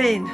Ben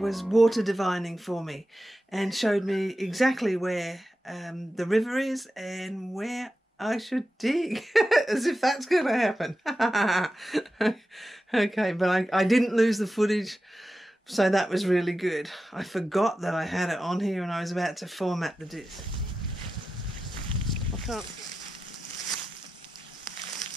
was water divining for me and showed me exactly where um, the river is and where I should dig, as if that's going to happen. okay, but I, I didn't lose the footage, so that was really good. I forgot that I had it on here and I was about to format the disc. I can't.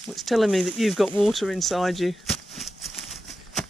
It's telling me that you've got water inside you.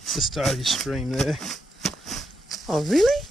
It's the start of your stream there. Oh, really?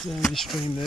Start of your stream there.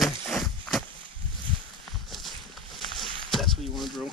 That's where you want to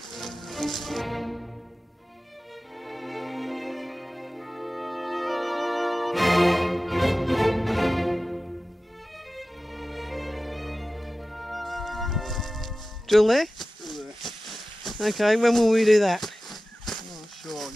drill. Drill there? Still there. Okay, when will we do that? Oh, sure.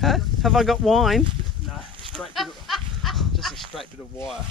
Huh? Have I got wine? No, straight bit of, just a straight bit of wire.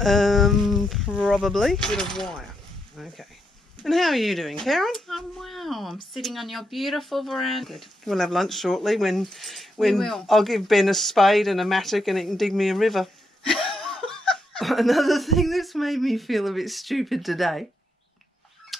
Um, probably. Bit of wire. Okay. And how are you doing, Karen? Oh wow! I'm sitting on your beautiful veranda. Good. We'll have lunch shortly when when will. I'll give Ben a spade and a mattock and it can dig me a river. Another thing that's made me feel a bit stupid today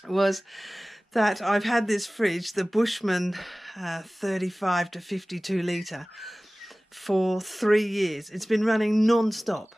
was that I've had this fridge, the Bushman uh, 35 to 52 litre, for three years. It's been running non stop.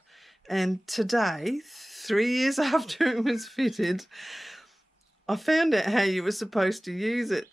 And today, three years after it was fitted, I found out how you were supposed to use it.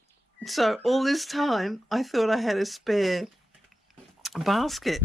So all this time, I thought I had a spare basket,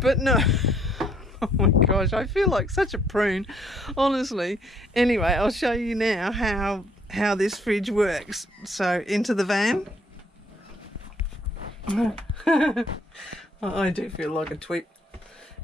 but no. Oh my gosh, I feel like such a prune, honestly. Anyway, I'll show you now how how this fridge works. So into the van. I do feel like a tweet.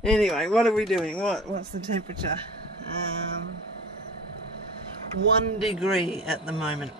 Anyway, what are we doing? What what's the temperature? Um, one degree at the moment.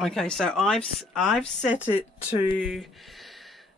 Okay, so I've I've set it to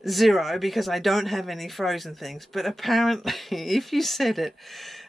zero because I don't have any frozen things. But apparently, if you set it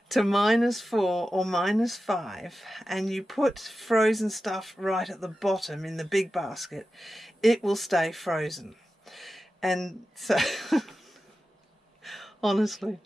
to minus four or minus five and you put frozen stuff right at the bottom in the big basket, it will stay frozen. And so, honestly,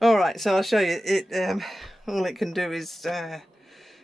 all right. So I'll show you. It um, all it can do is uh,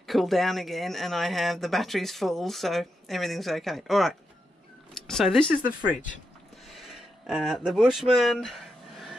cool down again, and I have the batteries full, so everything's okay. All right. So this is the fridge. Uh, the Bushman,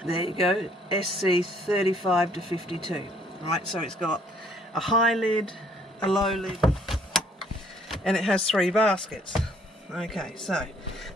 there you go, SC 35 to 52. Right, so it's got a high lid, a low lid, and it has three baskets. Okay, so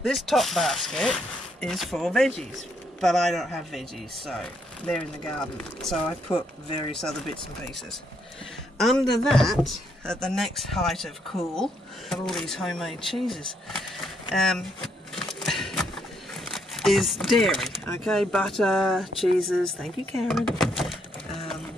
this top basket is for veggies, but I don't have veggies, so they're in the garden. So I put various other bits and pieces. Under that, at the next height of cool, are all these homemade cheeses. Um, is dairy, okay? Butter, cheeses, thank you, Karen. Um,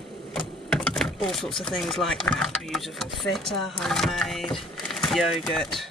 all sorts of things like that. Beautiful feta, homemade, yogurt,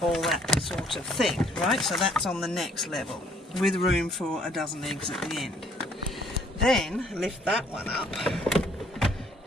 all that sort of thing, right? So that's on the next level with room for a dozen eggs at the end. Then lift that one up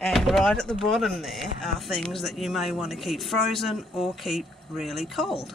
and right at the bottom there are things that you may want to keep frozen or keep really cold.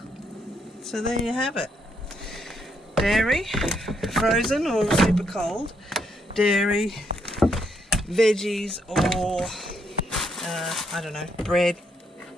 So there you have it. Dairy, frozen or super cold. Dairy, veggies or, uh, I don't know, bread.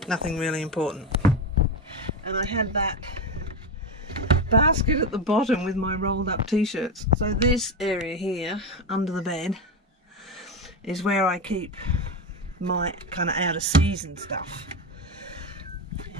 Nothing really important. And I had that basket at the bottom with my rolled up t-shirts. So this area here, under the bed, is where I keep my kind of out of season stuff.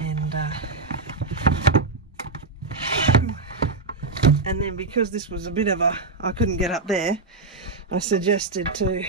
And uh, and then because this was a bit of a I couldn't get up there, I suggested to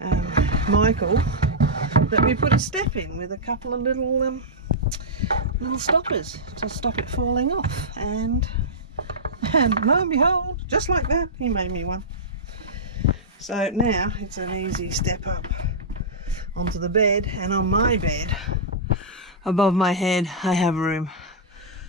um, Michael that we put a step in with a couple of little um, little stoppers to stop it falling off. And and lo and behold, just like that, he made me one. So now it's an easy step up onto the bed, and on my bed, above my head, I have room.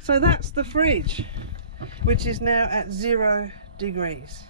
So that's the fridge, which is now at zero degrees.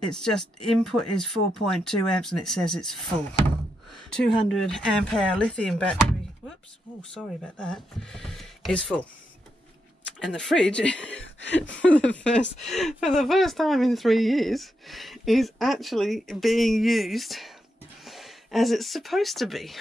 It's just input is 4.2 amps and it says it's full. 200 ampere lithium battery. Whoops. Oh, sorry about that. Is full. And the fridge, for the first for the first time in three years, is actually being used as it's supposed to be.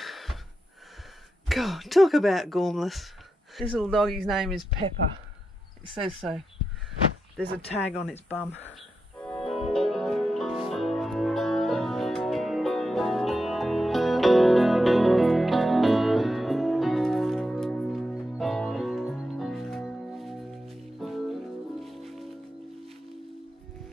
God, talk about gormless. This little doggy's name is Pepper. It says so. There's a tag on its bum.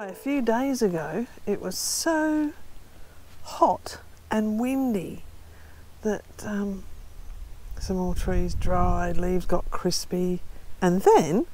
A few days ago it was so hot and windy that um, some more trees dried, leaves got crispy, and then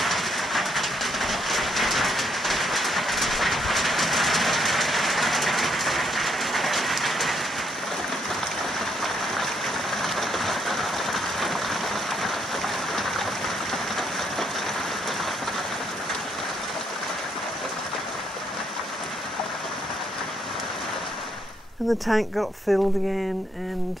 the tank got filled again and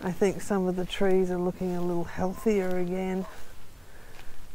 I think some of the trees are looking a little healthier again.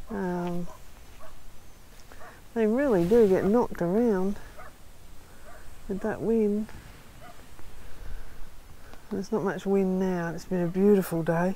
Um, they really do get knocked around with that wind. There's not much wind now, and it's been a beautiful day.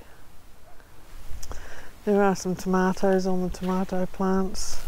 There are some tomatoes on the tomato plants,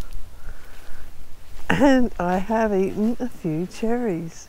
and I have eaten a few cherries.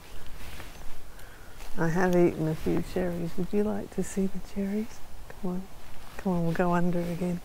I have eaten a few cherries. Would you like to see the cherries? Come on. Come on, we'll go under again.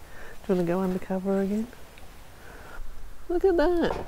Do you want to go undercover again? Look at that.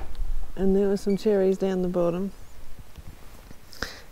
And there were some cherries down the bottom.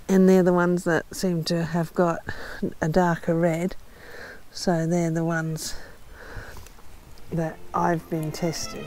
And they're the ones that seem to have got a darker red. So they're the ones that I've been testing.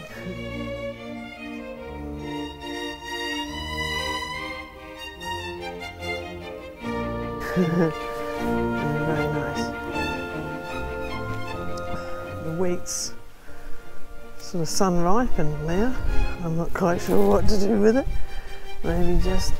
Very nice. The wheat's sort of sun ripened now. I'm not quite sure what to do with it. Maybe just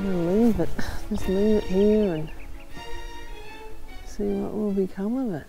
leave it. Just leave it here and see what will become of it.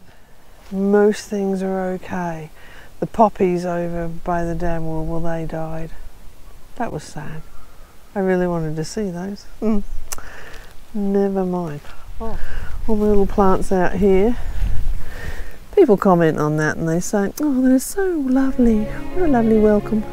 Most things are okay. The poppies over by the dam wall, well, they died. That was sad. I really wanted to see those. Mm. Never mind. Oh. All the little plants out here. People comment on that and they say, oh, they're so lovely. What a lovely welcome.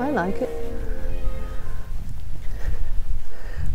I like it.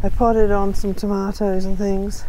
I potted on some tomatoes and things.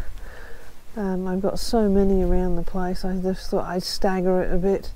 Um, I've got so many around the place, I just thought I'd stagger it a bit.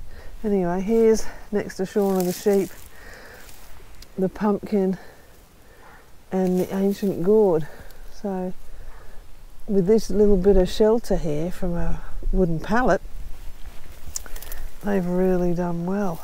Anyway, here's next to Shaun of the sheep, the pumpkin and the ancient gourd. So with this little bit of shelter here from a wooden pallet, they've really done well.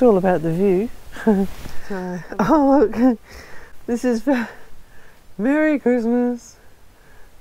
It's all about the view. oh look, this is Merry Christmas.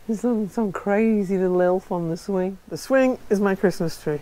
There's some, some crazy little elf on the swing. The swing is my Christmas tree.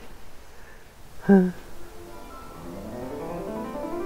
Good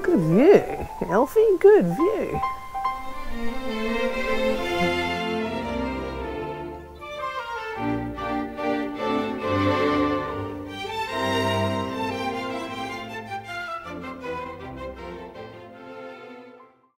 view, Elfie, good view.